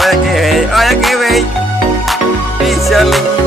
Oye quem vem, oye quem vem. Picha.